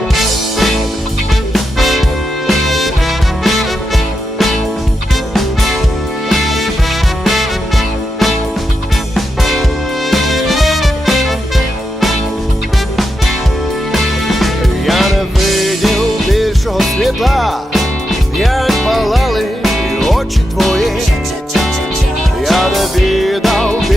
Я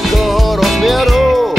такого розміру,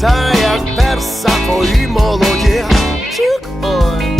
та як перса твої молоді. Ой.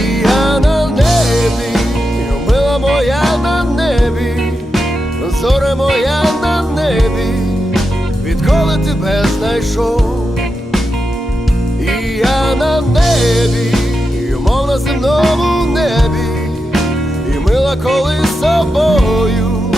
І я на небі, мила моя на небі, зоре моя на небі, відколи тебе знайшов. І я на небі, мов на земному небі, і мила коли собою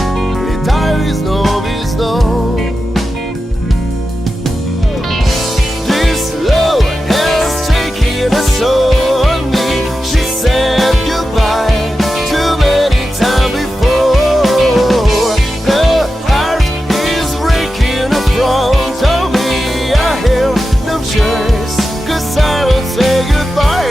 літаю і знов і знов.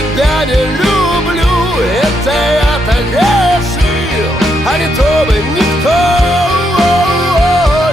Я тебя не люблю, это я так решил А не то бы никто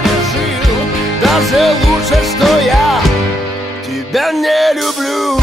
не жил Даже лучше, что я тебя не люблю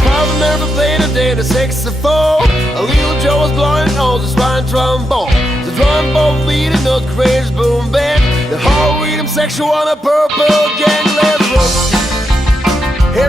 Papa never played a day the saxophone A little Joe was blowing on the swine trombone The trombone beating the crazy boom band The whole rhythm section on a purple gang Let's rock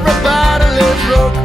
everybody lives broke.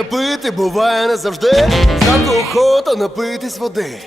Бажання пити буває не завжди. Зранку охота напитись води.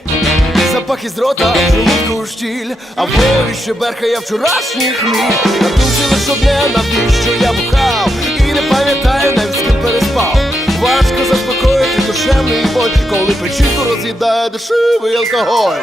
Запах із рота, в желудку штіль, а в голові ще берхає вчорашній хміль. На думці лиш одне, навіщо я бухав, і не пам'ятаю навіть з ким переспав. Важко заспокоїти душевний боль, коли печінку роз'їдає дешевий алкоголь.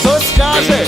Хтось скаже,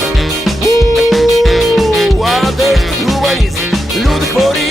«У, а де ж тут гуманізм? Люди хворіють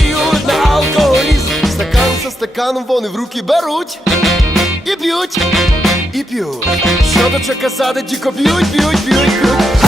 стаканом вони в руки беруть і п'ють, і п'ють. Що тут ще казати, діко п'ють, п'ють, п'ють, п'ють.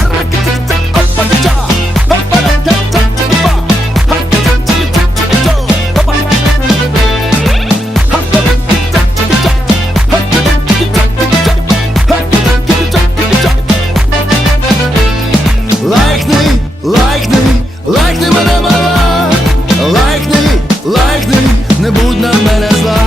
Не будь на мене зла.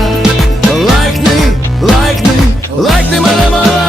Лайкни, лайкни, лайкни мене мала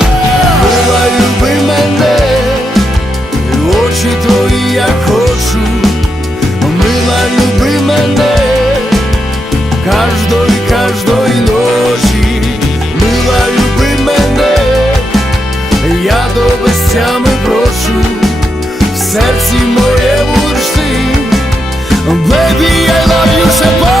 Baby, I love you so much